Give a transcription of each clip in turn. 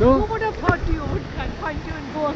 No? Who would have thought you would find you in Goa?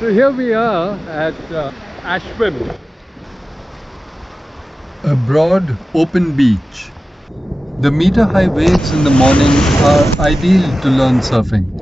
So here we are at uh, Ashvem. A broad, open beach. The meter high waves in the morning are ideal to learn surfing.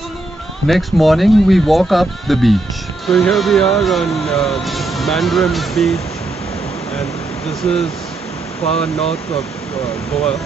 Next morning, we walk up the beach. So here we are on uh, Beach and this is far north of uh, Goa.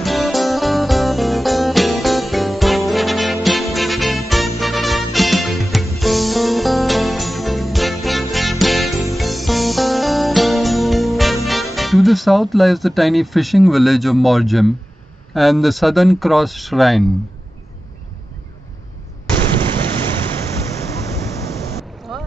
To the south lies the tiny fishing village of Morjim and the Southern Cross Shrine.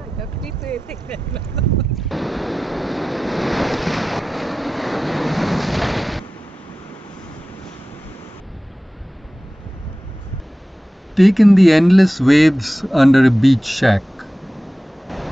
Take in the endless waves under a beach shack.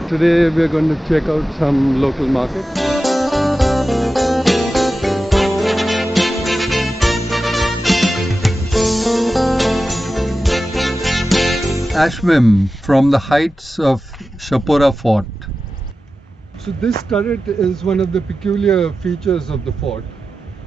Today we're going to check out some local markets. Ashvem from the heights of Chapora Fort. So this turret is one of the peculiar features of the fort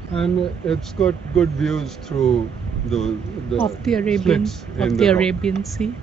and it's got good views through the, the of the Arabian slits of in the rock. Arabian Sea.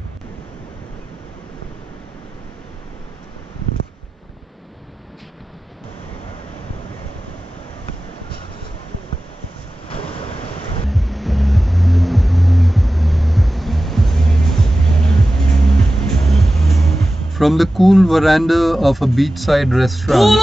From the cool veranda of a beachside restaurant,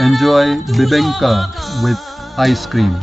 enjoy bibenca with ice cream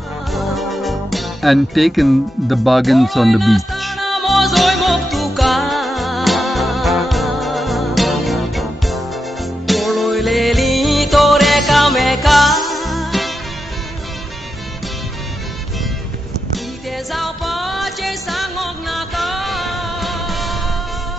and take in the bargains on the beach.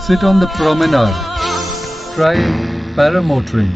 Sit on the promenade try paramotoring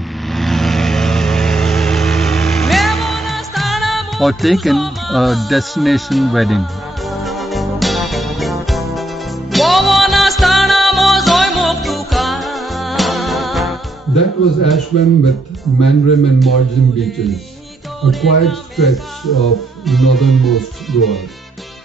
or taken a uh, destination wedding. That was Ashvem with Mandrem and Morjim beaches, a quiet stretch of northernmost Goa.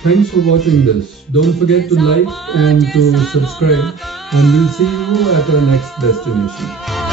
Thanks for watching this. Don't forget to like and to subscribe and we'll see you at our next destination.